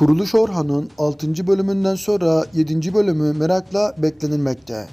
Kuruluş Orhan'ın 6. bölümünden sonra 7. bölümü merakla beklenilmekte.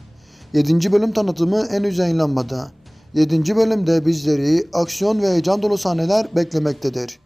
7. bölüm tanıtımı henüz yayınlanmadı. 7. bölümde bizleri aksiyon ve heyecan dolu sahneler beklemektedir.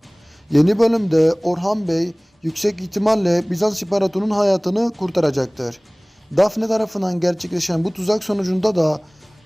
Yeni bölümde Orhan Bey yüksek ihtimalle Bizans İmparatoru'nun hayatını kurtaracaktır. Daphne tarafından gerçekleşen bu tuzak sonucunda da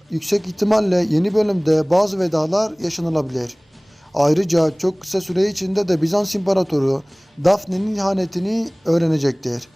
yüksek ihtimalle yeni bölümde bazı vedalar yaşanılabilir. Ayrıca çok kısa süre içinde de Bizans İmparatoru Daphne'nin ihanetini öğrenecektir.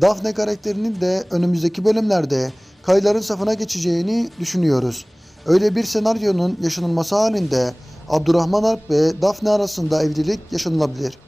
Daphne karakterinin de önümüzdeki bölümlerde Kayların safına geçeceğini düşünüyoruz. Öyle bir senaryonun yaşanılması halinde Abdurrahman Alp ve Daphne arasında evlilik yaşanılabilir.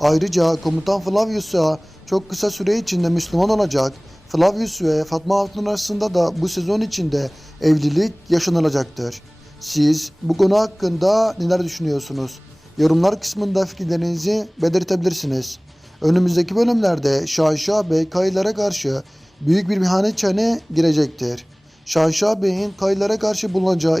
Ayrıca komutan Flavius'a çok kısa süre içinde Müslüman olacak. Flavius ve Fatma Hatun arasında da bu sezon içinde evlilik yaşanılacaktır. Siz bu konu hakkında neler düşünüyorsunuz? Yorumlar kısmında fikirlerinizi belirtebilirsiniz. Önümüzdeki bölümlerde Şahşah Bey kayılara karşı büyük bir ihanet çene girecektir. Şahşah Bey'in kayılara karşı bulunacağı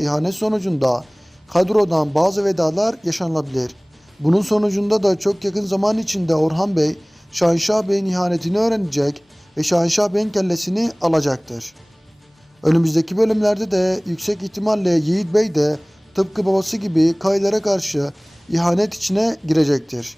ihanet sonucunda kadrodan bazı vedalar yaşanılabilir. Bunun sonucunda da çok yakın zaman içinde Orhan Bey Şahşah Bey'in ihanetini öğrenecek ve Şahşah Bey'in kellesini alacaktır. Önümüzdeki bölümlerde de yüksek ihtimalle Yiğit Bey de tıpkı babası gibi kayılara karşı ihanet içine girecektir.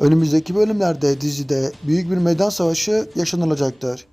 Önümüzdeki bölümlerde dizide büyük bir meydan savaşı yaşanılacaktır.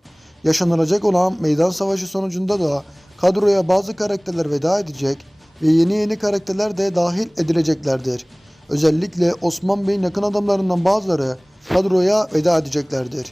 Yaşanılacak olan meydan savaşı sonucunda da kadroya bazı karakterler veda edecek ve yeni yeni karakterler de dahil edileceklerdir. Özellikle Osman Bey'in yakın adamlarından bazıları kadroya veda edeceklerdir.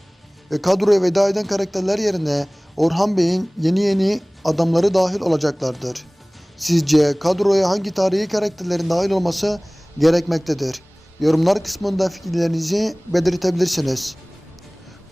Ve kadroya veda eden karakterler yerine Orhan Bey'in yeni yeni adamları dahil olacaklardır. Sizce kadroya hangi tarihi karakterlerin dahil olması gerekmektedir? Yorumlar kısmında fikirlerinizi belirtebilirsiniz.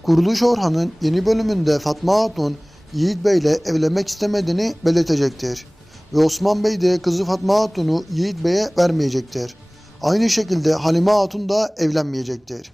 Kuruluş Orhan'ın yeni bölümünde Fatma Hatun Yiğit Bey ile evlenmek istemediğini belirtecektir. Ve Osman Bey de kızı Fatma Hatun'u Yiğit Bey'e vermeyecektir. Aynı şekilde Halime Hatun da evlenmeyecektir.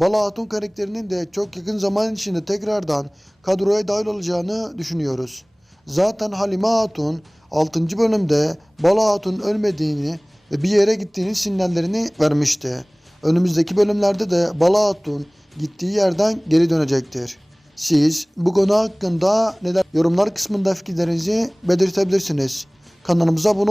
Bala Hatun karakterinin de çok yakın zaman içinde tekrardan kadroya dahil olacağını düşünüyoruz. Zaten Halime Hatun 6. bölümde Bala Hatun ölmediğini ve bir yere gittiğini sinyallerini vermişti. Önümüzdeki bölümlerde de Bala Hatun gittiği yerden geri dönecektir. Siz bu konu hakkında neler yorumlar kısmında fikirlerinizi belirtebilirsiniz. Kanalımıza abone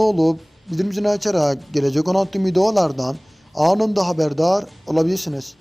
olup bildirim zilini açarak gelecek olan tüm videolardan anında haberdar olabilirsiniz.